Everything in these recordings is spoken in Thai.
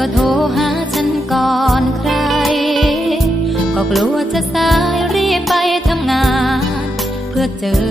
ก็โทรหาฉันก่อนใคร ก็กลัวจะสายรีบไปทำงาน เพื่อเจอ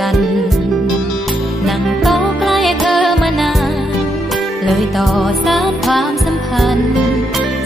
กัน นั่งโต๊ะใกล้เธอมานาน เลยต่อสานความสัมพันธ์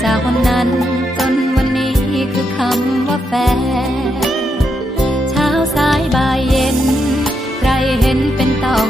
จากวันนั้นจนวันนี้คือคำว่าแฟน เช้าสายบ่ายเย็น ใครเห็นเป็นต้อง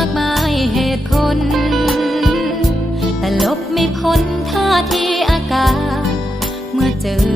ากมายเหตุผล แต่ลบไม่พ้นท่าทีอากาศ เมื่อเจอ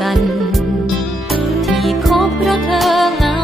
กัน ที่คบเพราะเธอเหงา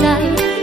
ใจ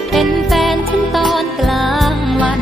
เป็นแฟนฉันตอนกลางวัน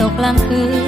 ตกกลางคืน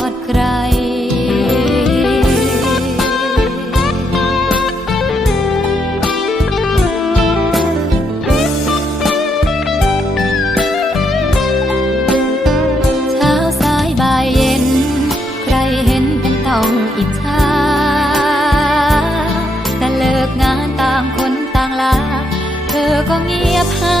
เธอก็เงียบหา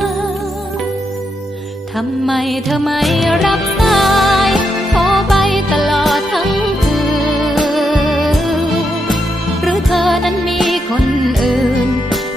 ยทำไมเธอไม่รับสายโทรไปตลอดทั้งคืน หรือเธอนั้นมีคนอื่น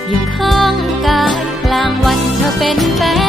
อยู่ข้างกายกลางวันเธอเป็นแฟน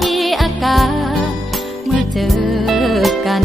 ที่อากาศเมื่อเจอกัน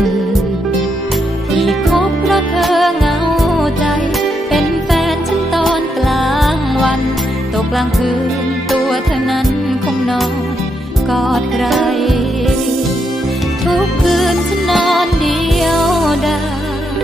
ที่คบเพราะเธอเหงาใจ เป็นแฟนฉันตอนกลางวัน ตกกลางคืนตัวเธอนั้นคงนอนกอดใคร ทุกคืนฉันนอนเดียวดาย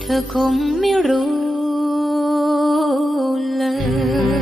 เธอคงไม่รู้เลย